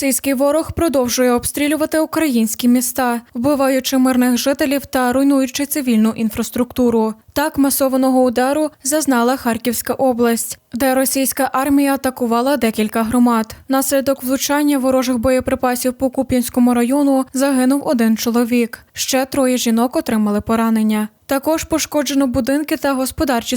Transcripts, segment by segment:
Російський ворог продовжує обстрілювати українські міста, вбиваючи мирних жителів та руйнуючи цивільну інфраструктуру. Так масованого удару зазнала Харківська область, де російська армія атакувала декілька громад. Наслідок влучання ворожих боєприпасів по Куп'янському району загинув один чоловік. Ще троє жінок отримали поранення. Також пошкоджено будинки та господарчі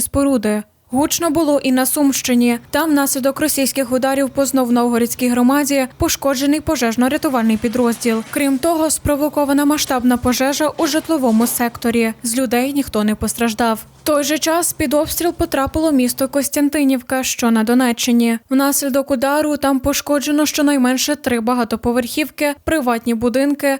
споруди. Гучно було і на Сумщині. Там внаслідок російських ударів по знов Новгородській громаді пошкоджений пожежно-рятувальний підрозділ. Крім того, спровокована масштабна пожежа у житловому секторі. З людей ніхто не постраждав. Той же час під обстріл потрапило місто Костянтинівка, що на Донеччині. Внаслідок удару там пошкоджено щонайменше три багатоповерхівки, приватні будинки,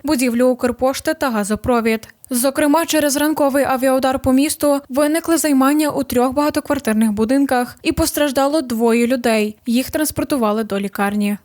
будівлю Укрпошти та газопровід. Зокрема, через ранковий авіаудар по місту виникли займання у трьох багатоквартирних будинках і постраждало двоє людей. Їх транспортували до лікарні.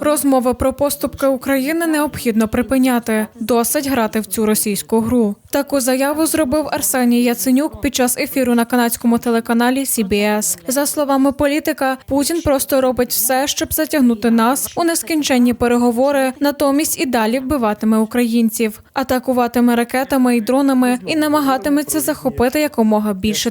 Розмови про поступки України необхідно припиняти. Досить грати в цю російську гру. Таку заяву зробив Арсеній Яценюк під час ефіру на канадському телеканалі CBS. За словами політика, Путін просто робить все, щоб затягнути нас у нескінченні переговори, натомість і далі вбиватиме українців, атакуватиме ракетами і дронами і намагатиметься захопити якомога більше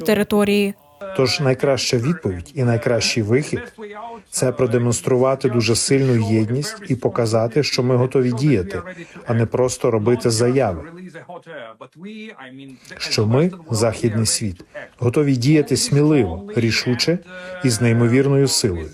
території. Тож найкраща відповідь і найкращий вихід це продемонструвати дуже сильну єдність і показати, що ми готові діяти, а не просто робити заяви. Що ми, західний світ, готові діяти сміливо, рішуче і з неймовірною силою.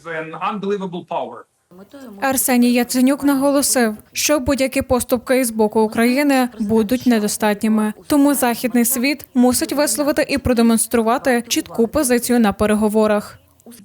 Арсеній Яценюк наголосив, що будь-які поступки із боку України будуть недостатніми. Тому західний світ мусить висловити і продемонструвати чітку позицію на переговорах.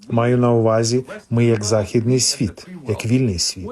Маю на увазі, ми як західний світ, як вільний світ.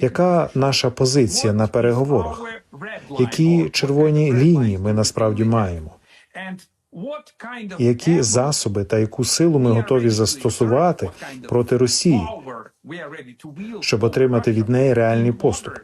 Яка наша позиція на переговорах? Які червоні лінії ми насправді маємо? Які засоби та яку силу ми готові застосувати проти Росії, щоб отримати від неї реальний поступ?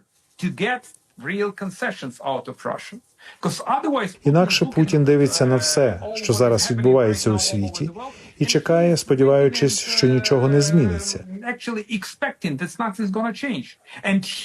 Інакше Путін дивиться на все, що зараз відбувається у світі, і чекає, сподіваючись, що нічого не зміниться,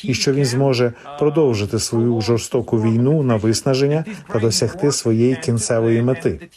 і що він зможе продовжити свою жорстоку війну на виснаження та досягти своєї кінцевої мети.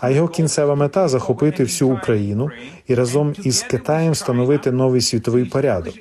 А його кінцева мета захопити всю Україну і разом із Китаєм встановити новий світовий порядок.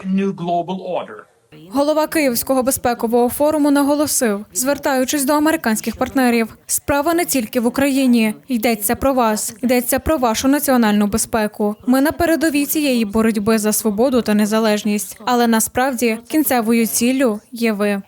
Голова Київського безпекового форуму наголосив, звертаючись до американських партнерів, справа не тільки в Україні. Йдеться про вас, йдеться про вашу національну безпеку. Ми на передовій цієї боротьби за свободу та незалежність. Але насправді кінцевою ціллю є ви.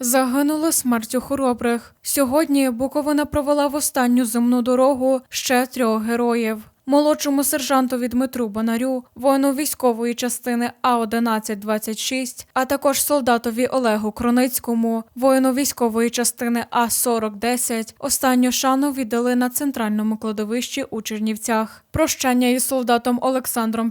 Загинули смертю хоробрих. Сьогодні Буковина провела в останню земну дорогу ще трьох героїв. Молодшому сержантові Дмитру Бонарю, воїну військової частини А-1126, а також солдатові Олегу Кроницькому, воїну військової частини А-4010, останню шану віддали на центральному кладовищі у Чернівцях. Прощання із солдатом Олександром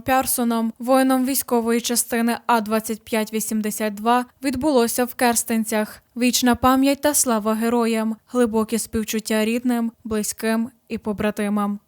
Пярсоном, воїном військової частини А-2582, відбулося в Керстенцях. Вічна пам'ять та слава героям, глибокі співчуття рідним, близьким і побратимам.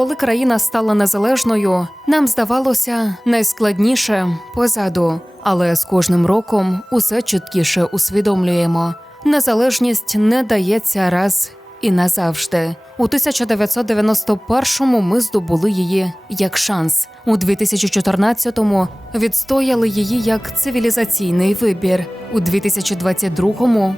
Коли країна стала незалежною, нам здавалося найскладніше позаду, але з кожним роком усе чіткіше усвідомлюємо. Незалежність не дається раз і назавжди. У 1991-му ми здобули її як шанс. У 2014-му відстояли її як цивілізаційний вибір. У 2022-му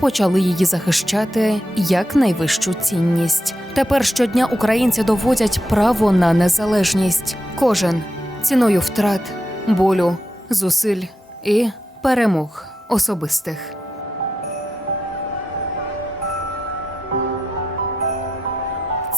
почали її захищати як найвищу цінність. Тепер щодня українці доводять право на незалежність. Кожен ціною втрат, болю, зусиль і перемог особистих.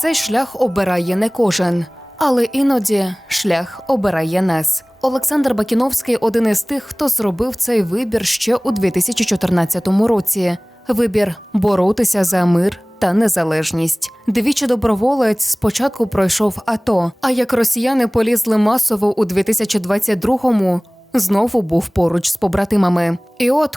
Цей шлях обирає не кожен, Але іноді шлях обирає нас. Олександр Бакіновський один із тих, хто зробив цей вибір ще у 2014 році. Вибір боротися за мир та незалежність. Двічі доброволець спочатку пройшов АТО. А як росіяни полізли масово у 2022-му, знову був поруч з побратимами. І от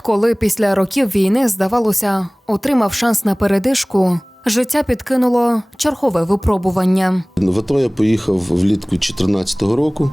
коли після років війни, здавалося, отримав шанс на передишку, життя підкинуло чергове випробування. В АТО я поїхав влітку 2014 року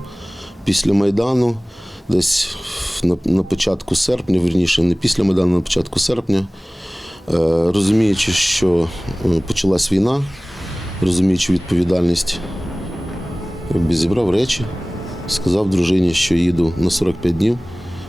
після Майдану, десь на, початку серпня, вірніше, не після Майдану, на початку серпня. Е, розуміючи, що е, почалась війна, розуміючи відповідальність, зібрав речі, сказав дружині, що їду на 45 днів,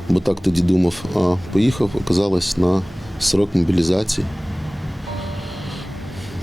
бо так тоді думав, а поїхав, оказалось на срок мобілізації.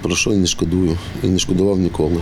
Про що і не шкодую, і не шкодував ніколи.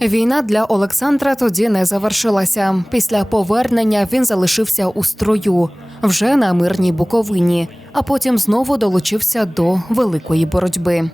Війна для Олександра тоді не завершилася. Після повернення він залишився у строю вже на мирній Буковині, а потім знову долучився до великої боротьби.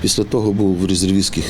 Після того був в резервістських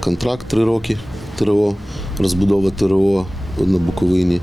контракт три роки ТРО, розбудова ТРО на Буковині.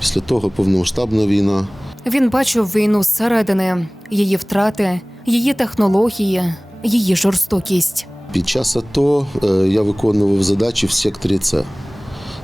Після того повномасштабна війна. Він бачив війну зсередини, її втрати, її технології, її жорстокість. Під час АТО е, я виконував задачі в секторі С.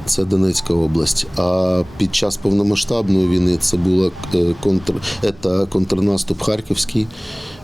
Це Донецька область. А під час повномасштабної війни це була е, контр, контрнаступ Харківський,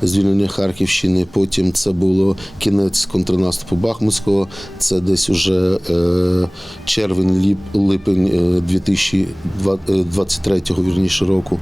звільнення Харківщини. Потім це було кінець контрнаступу Бахмутського. Це десь уже е, червень, липень е, 2023 вірніше року.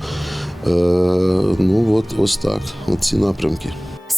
Ну от ось так. Оці напрямки.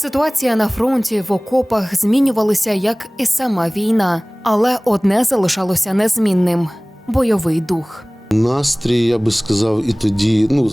Ситуація на фронті в окопах змінювалася як і сама війна, але одне залишалося незмінним бойовий дух. Настрій, я би сказав, і тоді, ну,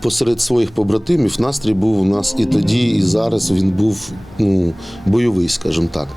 посеред своїх побратимів, настрій був у нас і тоді, і зараз він був ну, бойовий, скажімо так.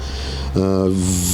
Е,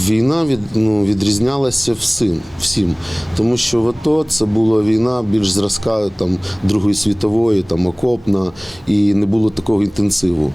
Війна від, ну, відрізнялася всім, всім. Тому що в АТО це була війна більш зразка там, Другої світової, там, окопна, і не було такого інтенсиву.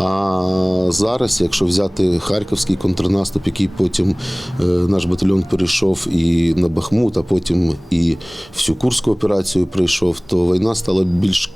А зараз, якщо взяти харківський контрнаступ, який потім е, наш батальйон перейшов і на Бахмут, а потім і всю Курську операцію прийшов, то війна стала більш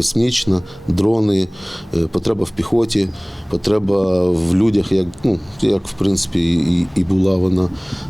космічна, дрони, е, потреба в піхоті, потреба в людях, як, ну, як в принципі і, і була вона.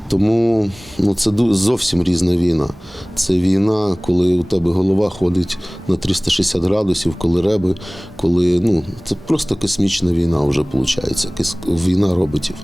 Тому ну, це зовсім різна війна. Це війна, коли у тебе голова ходить на 360 градусів, коли реби, коли ну, це просто космічна війна вже виходить, війна роботів.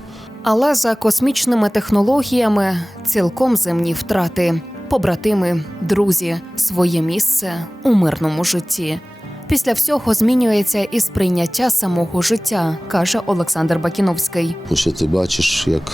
Але за космічними технологіями цілком земні втрати, побратими, друзі, своє місце у мирному житті. Після всього змінюється і сприйняття самого життя, каже Олександр Бакіновський. Що ти бачиш, як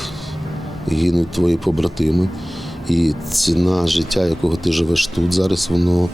гинуть твої побратими, і ціна життя, якого ти живеш тут, зараз воно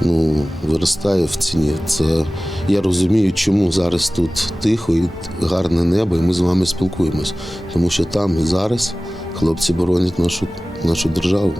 ну, виростає в ціні. Це я розумію, чому зараз тут тихо і гарне небо, і ми з вами спілкуємось. Тому що там і зараз хлопці боронять нашу, нашу державу.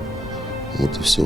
От і все.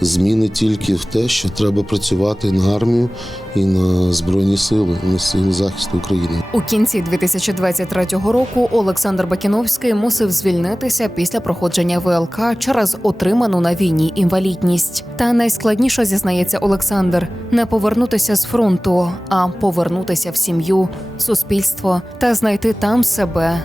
Зміни тільки в те, що треба працювати на армію і на Збройні сили, на сили захисту України. У кінці 2023 року Олександр Бакіновський мусив звільнитися після проходження ВЛК через отриману на війні інвалідність. Та найскладніше зізнається Олександр не повернутися з фронту, а повернутися в сім'ю, суспільство та знайти там себе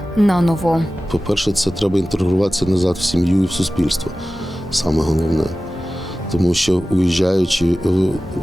наново. По-перше, це треба інтегруватися назад в сім'ю і в суспільство. Саме головне. Тому що уїжджаючи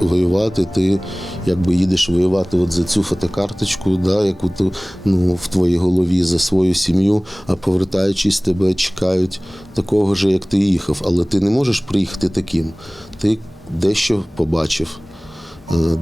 воювати, ти якби їдеш воювати от за цю фотокарточку, да, яку ти ну, в твоїй голові за свою сім'ю, а повертаючись, тебе чекають такого ж, як ти їхав. Але ти не можеш приїхати таким. Ти дещо побачив,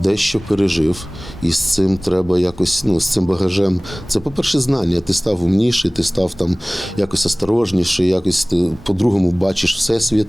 дещо пережив, і з цим треба якось, ну, з цим багажем. Це, по-перше, знання. Ти став умніший, ти став там якось осторожніший, якось ти по-другому бачиш всесвіт,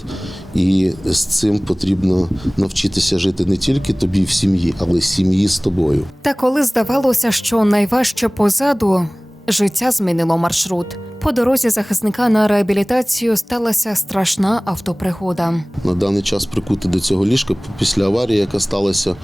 і з цим потрібно навчитися жити не тільки тобі в сім'ї, але й сім'ї з тобою. Та коли здавалося, що найважче позаду, життя змінило маршрут. По дорозі захисника на реабілітацію сталася страшна автопригода. На даний час прикути до цього ліжка після аварії, яка сталася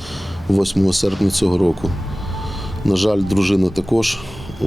8 серпня цього року. На жаль, дружина також.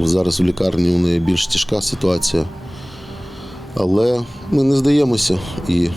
Зараз в лікарні у неї більш тяжка ситуація. Але ми не здаємося. І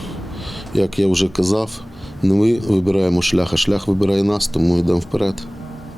як я вже казав, не ми вибираємо шлях, а шлях вибирає нас, тому йдемо вперед.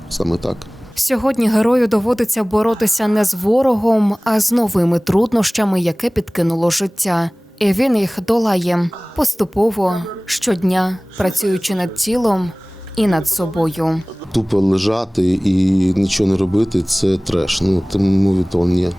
Саме так. Сьогодні герою доводиться боротися не з ворогом, а з новими труднощами, яке підкинуло життя. І він їх долає поступово щодня, працюючи над тілом і над собою. Тупо лежати і нічого не робити це треш. Ну тому від ні.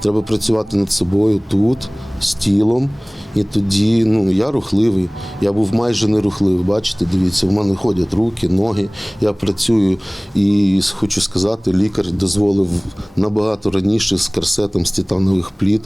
Треба працювати над собою тут, з тілом. І тоді ну я рухливий. Я був майже нерухливий. Бачите, дивіться, в мене ходять руки, ноги. Я працюю і хочу сказати, лікар дозволив набагато раніше з корсетом з титанових пліт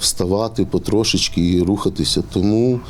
вставати потрошечки і рухатися. Тому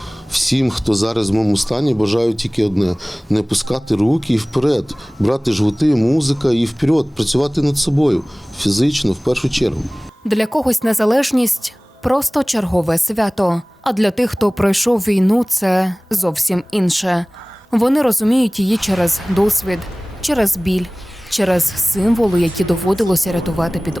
всім, хто зараз в моєму стані, бажаю тільки одне: не пускати руки і вперед, брати жгути, музика і вперед, працювати над собою фізично в першу чергу. Для когось незалежність просто чергове свято. А для тих, хто пройшов війну, це зовсім інше. Вони розуміють її через досвід, через біль, через символи, які доводилося рятувати під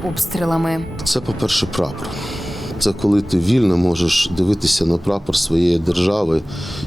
обстрілами. Це, по-перше, прапор. Це коли ти вільно можеш дивитися на прапор своєї держави.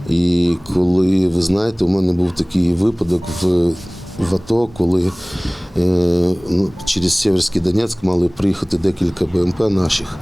І коли, ви знаєте, у мене був такий випадок в, в АТО, коли е, ну, через Сєвєрський Донецьк мали приїхати декілька БМП наших.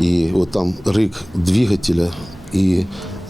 І от там рик двигателя, і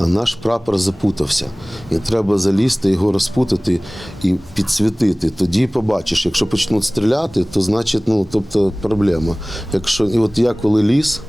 наш прапор запутався. І треба залізти, його розпутати і підсвітити. Тоді побачиш, якщо почнуть стріляти, то значить, ну тобто проблема. Якщо і от я коли ліз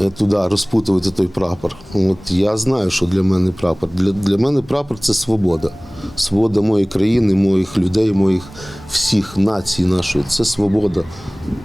е, туди розпутувати той прапор, от я знаю, що для мене прапор. Для, для мене прапор це свобода. Свобода моєї країни, моїх людей, моїх всіх націй нашої. Це свобода.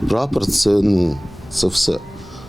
Прапор це ну це все.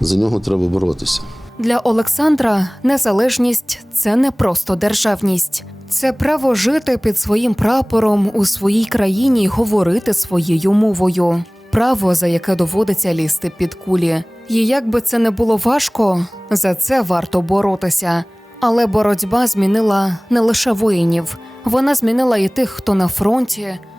За нього треба боротися. Для Олександра незалежність це не просто державність, це право жити під своїм прапором у своїй країні й говорити своєю мовою. Право, за яке доводиться лізти під кулі. І як би це не було важко, за це варто боротися. Але боротьба змінила не лише воїнів, вона змінила і тих, хто на фронті,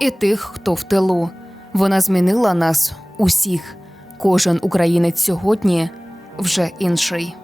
і тих, хто в тилу. Вона змінила нас усіх. Кожен українець сьогодні вже інший.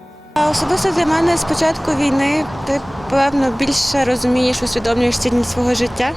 Особисто для мене з початку війни ти певно більше розумієш, усвідомлюєш цінність свого життя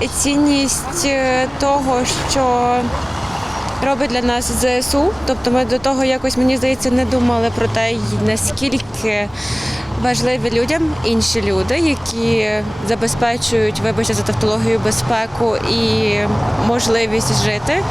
і цінність е, того, що робить для нас ЗСУ. Тобто ми до того якось мені здається не думали про те, наскільки важливі людям інші люди, які забезпечують, вибачте за тавтологію, безпеку і можливість жити,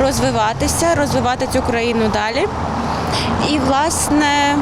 розвиватися, розвивати цю країну далі. І власне.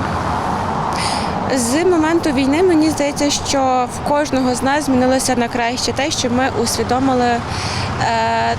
З моменту війни мені здається, що в кожного з нас змінилося на краще те, що ми усвідомили е,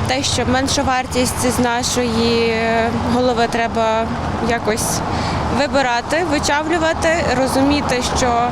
те, що меншовартість з нашої голови треба якось вибирати, вичавлювати, розуміти, що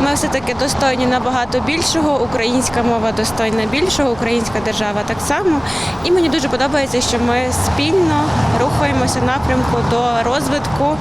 ми все-таки достойні набагато більшого, українська мова достойна більшого, українська держава так само. І мені дуже подобається, що ми спільно рухаємося напрямку до розвитку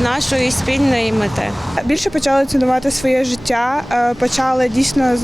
нашої спільної мети. більше почали цінувати своє життя, е, почали дійсно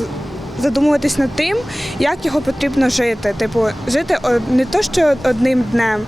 задумуватись над тим, як його потрібно жити. Типу, жити не то, що одним днем,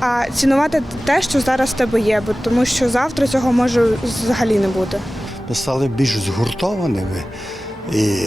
а цінувати те, що зараз в тебе є, бо тому що завтра цього може взагалі не бути. Ми стали більш згуртованими і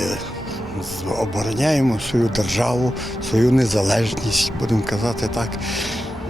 обороняємо свою державу, свою незалежність, будемо казати так.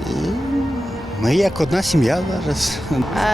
І ми як одна сім'я зараз.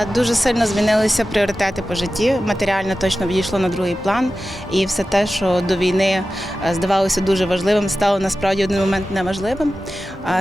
Е, Дуже сильно змінилися пріоритети по житті. Матеріально точно відійшло на другий план, і все те, що до війни е, здавалося дуже важливим, стало насправді в один момент неважливим.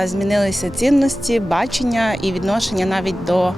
Е, Змінилися цінності, бачення і відношення навіть до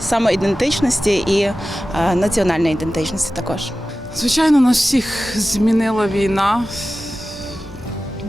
самоідентичності і національної ідентичності також. Звичайно, нас всіх змінила війна.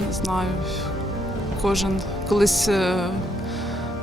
Не знаю, кожен колись,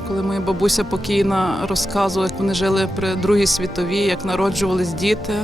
коли моя бабуся покійна розказувала, як вони жили при Другій світовій, як народжувались діти.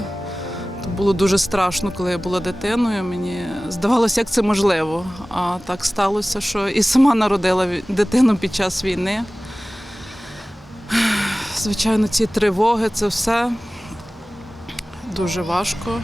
То було дуже страшно, коли я була дитиною. Мені здавалося, як це можливо. А так сталося, що і сама народила дитину під час війни. Звичайно, ці тривоги, це все дуже важко.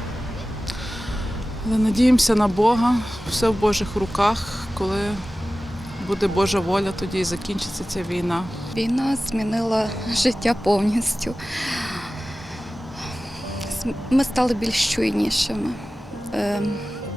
Але надіємося на Бога, все в Божих руках. Коли буде Божа воля, тоді і закінчиться ця війна. Війна змінила життя повністю. ми стали більш чуйнішими, е,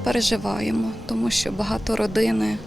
переживаємо, тому що багато родини. е,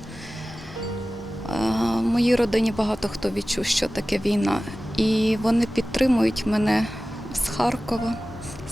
В моїй родині багато хто відчув, що таке війна. І вони підтримують мене з Харкова,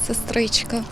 сестричка.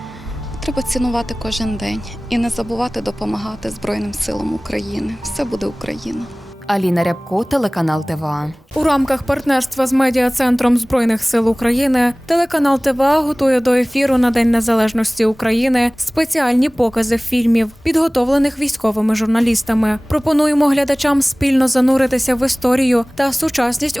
Треба цінувати кожен день і не забувати допомагати Збройним силам України. Все буде Україна. Аліна Рябко, телеканал ТВА. У рамках партнерства з медіа-центром Збройних сил України телеканал ТВА готує до ефіру на День Незалежності України спеціальні покази фільмів, підготовлених військовими журналістами. Пропонуємо глядачам спільно зануритися в історію та сучасність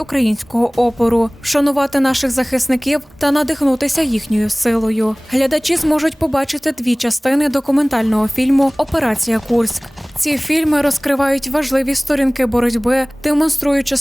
українського опору, вшанувати наших захисників та надихнутися їхньою силою. Глядачі зможуть побачити дві частини документального фільму Операція Курськ. Ці фільми розкривають важливі сторінки боротьби, демонструючи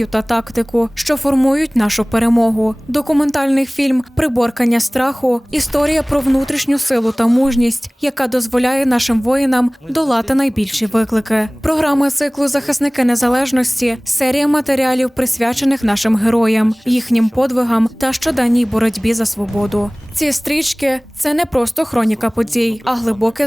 стратегію та тактику, що формують нашу перемогу. Документальний фільм Приборкання страху історія про внутрішню силу та мужність, яка дозволяє нашим воїнам долати найбільші виклики. Програми циклу Захисники незалежності серія матеріалів, присвячених нашим героям, їхнім подвигам та щоденній боротьбі за свободу. Ці стрічки це не просто хроніка подій, а глибоке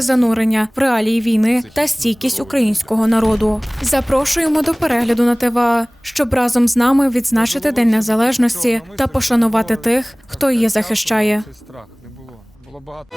занурення в реалії війни та стійкість українського народу. Запрошуємо до перегляду на ТВА, щоб разом з нами відзначити День Незалежності та пошанувати тих, хто її захищає. Страх не було. Було багато.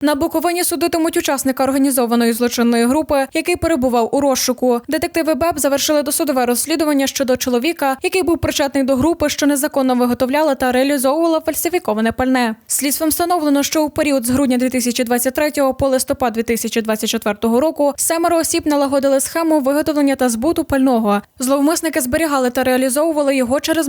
На Буковині судитимуть учасника організованої злочинної групи, який перебував у розшуку. Детективи БЕП завершили досудове розслідування щодо чоловіка, який був причетний до групи, що незаконно виготовляла та реалізовувала фальсифіковане пальне. Слідством встановлено, що у період з грудня 2023 по листопад 2024 року семеро осіб налагодили схему виготовлення та збуту пального. Зловмисники зберігали та реалізовували його через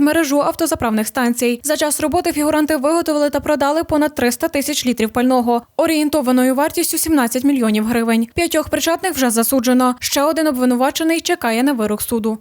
мережу автозаправних станцій. За час роботи фігуранти виготовили та продали понад 300 тисяч літрів пального. Орієнтованою вартістю 17 мільйонів гривень. П'ятьох причетних вже засуджено. Ще один обвинувачений чекає на вирок суду.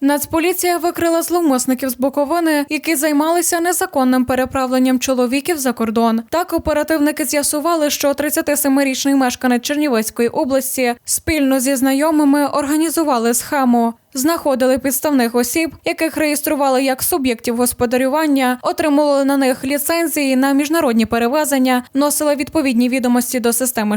Нацполіція викрила зловмисників з Буковини, які займалися незаконним переправленням чоловіків за кордон. Так оперативники з'ясували, що 37-річний мешканець Чернівецької області спільно зі знайомими організували схему. Знаходили підставних осіб, яких реєстрували як суб'єктів господарювання, отримували на них ліцензії на міжнародні перевезення, носили відповідні відомості до системи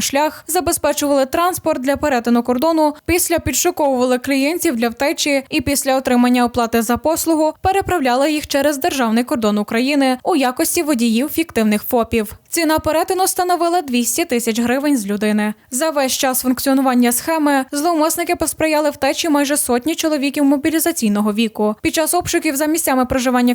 шлях, забезпечували транспорт для перетину кордону, після підшуковували клієнтів для втечі і після отримання оплати за послугу переправляли їх через державний кордон України у якості водіїв фіктивних ФОПів. Ціна перетину становила 200 тисяч гривень з людини. За весь час функціонування схеми зловмисники посприяли втечі майже сотні чоловіків мобілізаційного віку. Під час обшуків за місцями проживання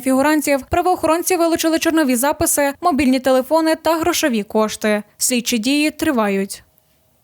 фігурантів правоохоронці вилучили чорнові записи, мобільні телефони та грошові кошти. Слідчі дії тривають.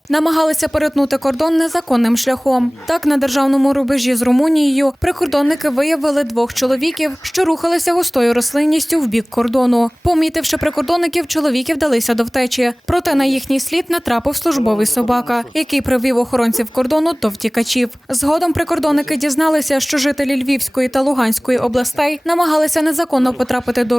Намагалися перетнути кордон незаконним шляхом. Так, на державному рубежі з Румунією прикордонники виявили двох чоловіків, що рухалися густою рослинністю в бік кордону. Помітивши прикордонників, чоловіки вдалися до втечі. Проте на їхній слід натрапив службовий собака, який привів охоронців кордону до втікачів. Згодом прикордонники дізналися, що жителі Львівської та Луганської областей намагалися незаконно потрапити до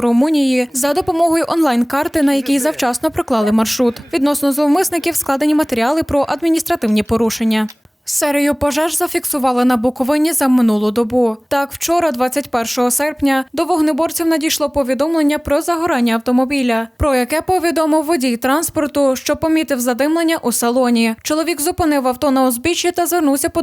Румунії за допомогою онлайн-карти, на якій завчасно проклали маршрут. Відносно зловмисників складені матеріали про адміністративні порушення. Серію пожеж зафіксували на Буковині за минулу добу. Так, вчора, 21 серпня, до вогнеборців надійшло повідомлення про загорання автомобіля, про яке повідомив водій транспорту, що помітив задимлення у салоні. Чоловік зупинив авто на узбіччі та звернувся по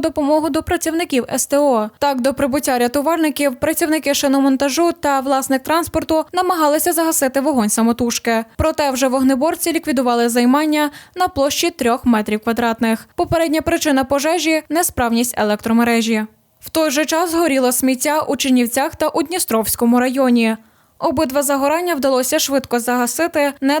допомогу до працівників СТО. Так, до прибуття рятувальників, працівники шиномонтажу та власник транспорту намагалися загасити вогонь самотужки. Проте вже вогнеборці ліквідували займання на площі трьох метрів квадратних. Попередня причина пожежі несправність електромережі. В той же час горіло сміття у Чинівцях та у Дністровському районі. Обидва загорання вдалося швидко загасити, не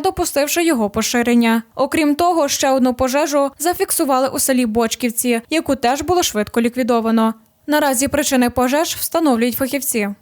допустивши його поширення. Окрім того, ще одну пожежу зафіксували у селі Бочківці, яку теж було швидко ліквідовано. Наразі причини пожеж встановлюють фахівці.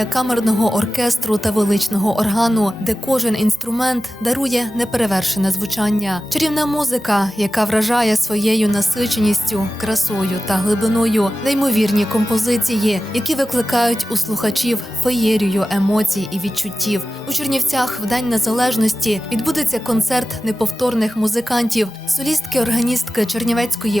Камерного оркестру та величного органу, де кожен інструмент дарує неперевершене звучання. Чарівна музика, яка вражає своєю насиченістю, красою та глибиною, неймовірні композиції, які викликають у слухачів феєрію емоцій і відчуттів. У Чернівцях в День Незалежності відбудеться концерт неповторних музикантів, солістки органістки Чернівецької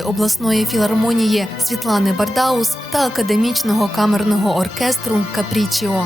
обласної філармонії Світлани Бардаус та академічного камерного оркестру Капрічіо.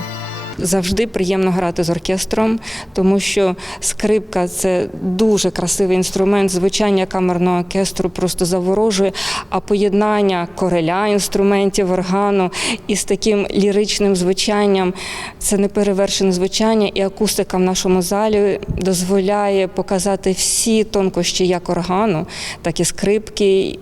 Завжди приємно грати з оркестром, тому що скрипка це дуже красивий інструмент. Звучання камерного оркестру просто заворожує. А поєднання кореля інструментів, органу із таким ліричним звучанням це неперевершене звучання, і акустика в нашому залі дозволяє показати всі тонкощі як органу, так і скрипки,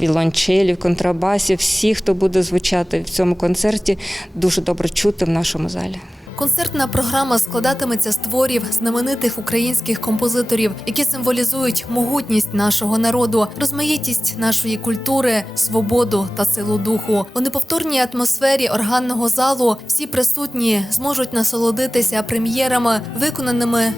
вілончелі, контрабасів. Всі, хто буде звучати в цьому концерті, дуже добре чути в нашому залі. Концертна програма складатиметься з творів знаменитих українських композиторів, які символізують могутність нашого народу, розмаїтість нашої культури, свободу та силу духу. У неповторній атмосфері органного залу всі присутні зможуть насолодитися прем'єрами, виконаними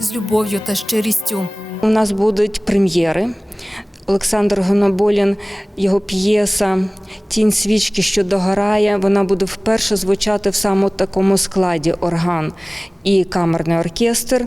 з любов'ю та щирістю. У нас будуть прем'єри. Олександр Гоноболін, його п'єса Тінь свічки, що догорає. Вона буде вперше звучати в саме такому складі орган і камерний оркестр.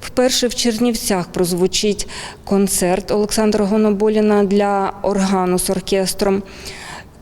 Вперше в Чернівцях прозвучить концерт Олександра Гоноболіна для органу з оркестром.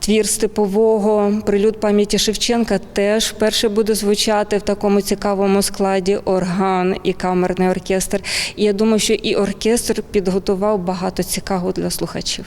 Твір степового, прилюд пам'яті Шевченка теж вперше буде звучати в такому цікавому складі орган і камерний оркестр. І я думаю, що і оркестр підготував багато цікавого для слухачів.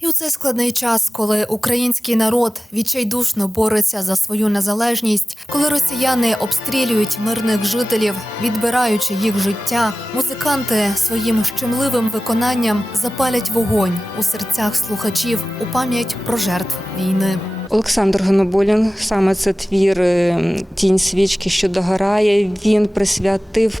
І у цей складний час, коли український народ відчайдушно бореться за свою незалежність, коли росіяни обстрілюють мирних жителів, відбираючи їх життя, музиканти своїм щемливим виконанням запалять вогонь у серцях слухачів у пам'ять про жертв війни. Олександр Гоноболін, саме це твір е, Тінь свічки, що догорає. Він присвятив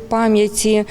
пам'яті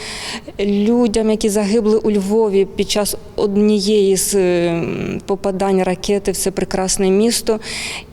людям, які загибли у Львові під час однієї з е, попадань ракети в це прекрасне місто.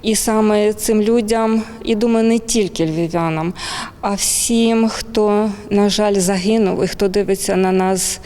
І саме цим людям, і думаю, не тільки львів'янам, а всім, хто, на жаль, загинув і хто дивиться на нас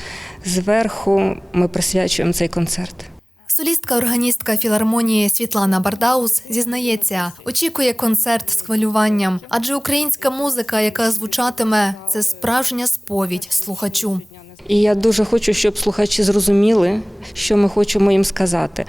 зверху, ми присвячуємо цей концерт. Солістка органістка філармонії Світлана Бардаус зізнається, очікує концерт з хвилюванням, адже українська музика, яка звучатиме, це справжня сповідь слухачу. І я дуже хочу, щоб слухачі зрозуміли, що ми хочемо їм сказати.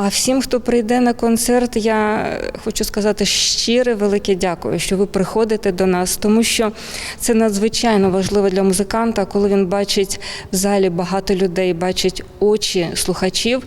А всім, хто прийде на концерт, я хочу сказати щире велике дякую, що ви приходите до нас, тому що це надзвичайно важливо для музиканта, коли він бачить в залі багато людей, бачить очі слухачів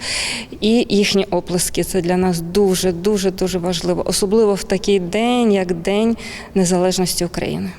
і їхні оплески. Це для нас дуже, дуже, дуже важливо, особливо в такий день, як День Незалежності України.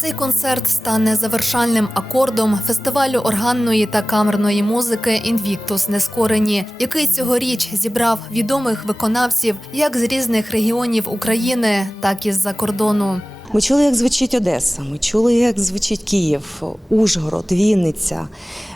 Цей концерт стане завершальним акордом фестивалю органної та камерної музики Інвіктус Нескорені, який цьогоріч зібрав відомих виконавців як з різних регіонів України, так і з-за кордону. Ми чули, як звучить Одеса, ми чули, як звучить Київ, Ужгород, Вінниця,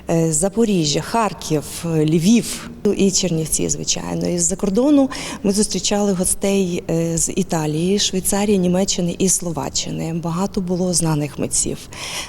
Запоріжжя, Харків, е, Львів і Чернівці, звичайно. І з-за кордону ми зустрічали гостей е, з Італії, Швейцарії, Німеччини і Словаччини. Багато було знаних митців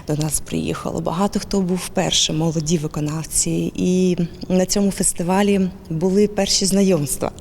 до нас приїхало. Багато хто був вперше, молоді виконавці. І на цьому фестивалі були перші знайомства.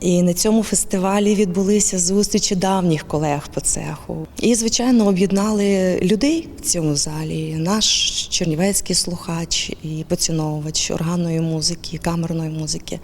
І на цьому фестивалі відбулися зустрічі давніх колег по цеху. І, звичайно, об'єднали людей в цьому залі. Наш чернівецький слухач і поціновувач органної музики, камерної музики,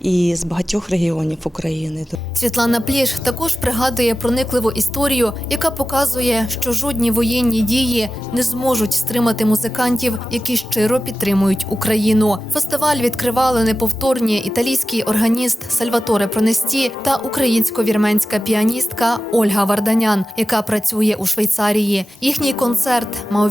і з багатьох регіонів України. Світлана Пліш також пригадує проникливу історію, яка показує, що жодні воєнні дії не зможуть стримати музикантів, які щиро підтримують Україну. Фестиваль відкривали неповторні італійський органіст Сальваторе Пронесті та українсько-вірменська піаністка Ольга Варданян, яка працює у Швейцарії. Їхній концерт мав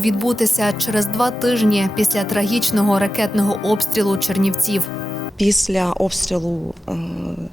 відбутися через два тижні після трагічного ракетного обстрілу Чернівців. Після обстрілу е,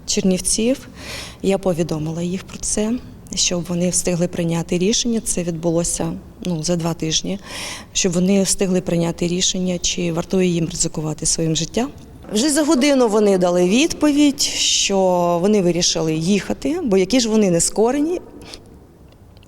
Чернівців я повідомила їх про це, щоб вони встигли прийняти рішення. Це відбулося ну, за два тижні, щоб вони встигли прийняти рішення, чи вартує їм ризикувати своїм життям. Вже за годину вони дали відповідь, що вони вирішили їхати, бо які ж вони не скорені.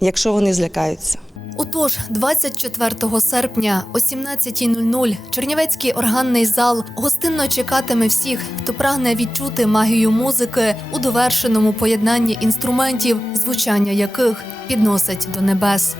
якщо вони злякаються. Отож, 24 серпня о 17.00 Чернівецький органний зал гостинно чекатиме всіх, хто прагне відчути магію музики у довершеному поєднанні інструментів, звучання яких підносить до небес.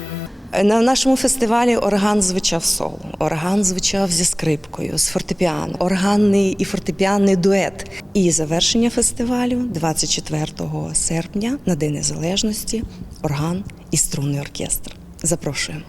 На нашому фестивалі орган звучав соло, орган звучав зі скрипкою, з фортепіано, органний і фортепіанний дует. І завершення фестивалю 24 серпня на День Незалежності орган і струнний оркестр. Запрошуємо.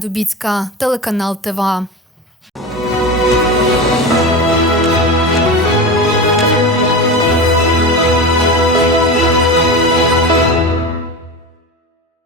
Дубіцька, телеканал ТВА.